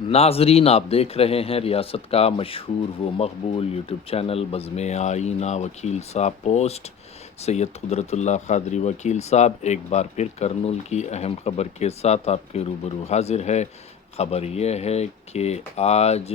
ناظرین، آپ دیکھ رہے ہیں ریاست کا مشہور و مقبول یوٹیوب چینل بزم آئینہ وکیل صاحب پوسٹ۔ سید قدرت اللہ قادری وکیل صاحب، ایک بار پھر کرنول کی اہم خبر کے ساتھ آپ کے روبرو حاضر ہے۔ خبر یہ ہے کہ آج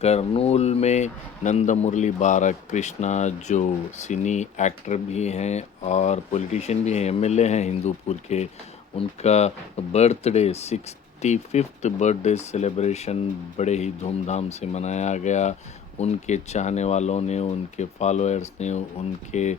کرنول میں نند مرلی، بارک کرشنا جو سینی ایکٹر بھی ہیں اور پولیٹیشن بھی ہیں، ایم ایل اے ہیں ہندو پور کے، ان کا برتھ ڈے سکس ففٹی ففتھ برتھ ڈے سیلیبریشن بڑے ہی دھوم دھام سے منایا گیا۔ ان کے چاہنے والوں نے، ان کے فالوئرس نے، ان کے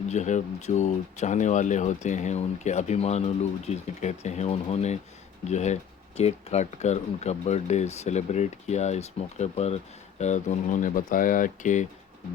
جو ہے، جو چاہنے والے ہوتے ہیں، ان کے ابھیمان لوگ جسے کہتے ہیں، انہوں نے جو ہے کیک کاٹ کر ان کا برتھ ڈے سیلیبریٹ کیا۔ اس موقع پر تو انہوں نے بتایا کہ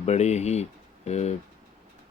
بڑے ہی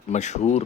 مشہور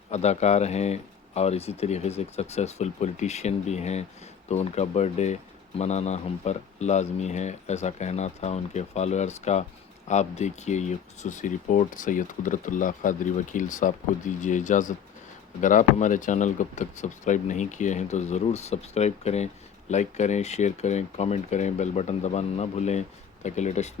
اداکار ہیں اور اسی طریقے سے ایک سکسیزفل پولیٹیشین بھی ہیں۔ تو ان کا برتھ ڈے منانا ہم پر لازمی ہے، ایسا کہنا تھا ان کے فالوئرز کا۔ آپ دیکھیے یہ خصوصی رپورٹ سید قدرت اللہ قادری وکیل صاحب کو دیجیے اجازت۔ اگر آپ ہمارے چینل کو اب تک سبسکرائب نہیں کیے ہیں تو ضرور سبسکرائب کریں لائک کریں شیئر کریں کامنٹ کریں بیل بٹن دبانا نہ بھولیں تاکہ لیٹسٹ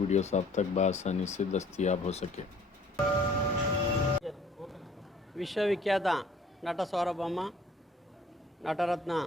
ویڈیوز آپ تک بآسانی سے دستیاب ہو سکے విశ్వవిఖ్యాత నట ناٹا رتنا۔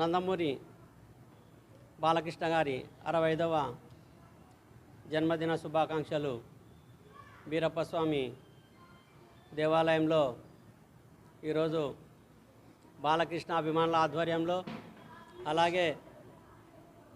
నందమూరి బాలకృష్ణ గారి అరవై ఐదవ జన్మదిన శుభాకాంక్షలు బీరప్పస్వామి దేవాలయంలో ఈరోజు బాలకృష్ణ అభిమానుల ఆధ్వర్యంలో అలాగే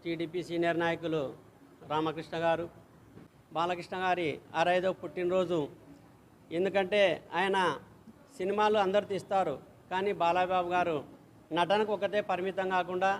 టీడీపీ సీనియర్ నాయకులు రామకృష్ణ గారు. బాలకృష్ణ గారి అరైదో పుట్టినరోజు. ఎందుకంటే ఆయన సినిమాలు అందరు తీస్తారు. కానీ బాలబాబు గారు నటనకు ఒకటే పరిమితం కాకుండా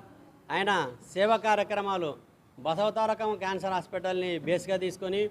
ఆయన సేవా కార్యక్రమాలు బసవతారకం క్యాన్సర్ హాస్పిటల్ని బేస్గా తీసుకొని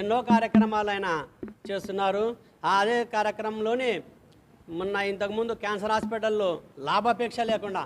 ఎన్నో కార్యక్రమాలు ఆయన చేస్తున్నారు. ఆ అదే కార్యక్రమంలోనే మొన్న ఇంతకుముందు క్యాన్సర్ హాస్పిటల్లో లాభాపేక్ష లేకుండా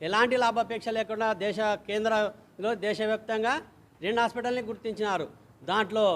ఎలాంటి లాభాపేక్ష లేకుండా దేశ కేంద్రంలో దేశవ్యాప్తంగా రెండు హాస్పిటల్ని గుర్తించినారు. దాంట్లో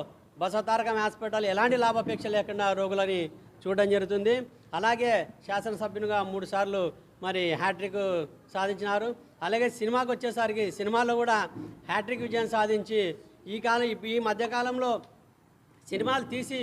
బసవతారకం హాస్పిటల్ ఎలాంటి లాభాపేక్ష లేకుండా రోగులని చూడడం జరుగుతుంది. అలాగే శాసనసభ్యునిగా మూడుసార్లు మరి హ్యాట్రిక్ సాధించినారు. అలాగే సినిమాకి వచ్చేసరికి సినిమాలో కూడా హ్యాట్రిక్ విజయం సాధించి ఈ కాలం ఈ మధ్యకాలంలో సినిమాలు తీసి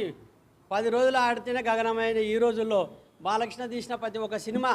పది రోజులు ఆడితేనే గగనమైన ఈ రోజుల్లో బాలకృష్ణ తీసిన ప్రతి ఒక్క సినిమా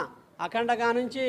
అఖండగా నుంచి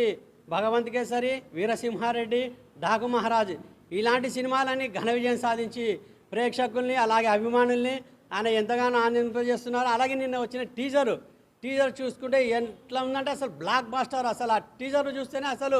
భగవంత్ కేసరి వీరసింహారెడ్డి డాకు మహారాజ్ ఇలాంటి సినిమాలన్నీ ఘన విజయం సాధించి ప్రేక్షకుల్ని అలాగే అభిమానుల్ని ఆయన ఎంతగానో ఆనందింపజేస్తున్నారు. అలాగే నిన్న వచ్చిన టీజరు టీజర్ చూసుకుంటే ఎట్లా ఉందంటే అసలు బ్లాక్ బాస్టర్ అసలు ఆ టీజర్ చూస్తేనే అసలు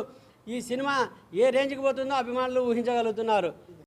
ఈ సినిమా ఏ రేంజ్కి పోతుందో అభిమానులు ఊహించగలుగుతున్నారు.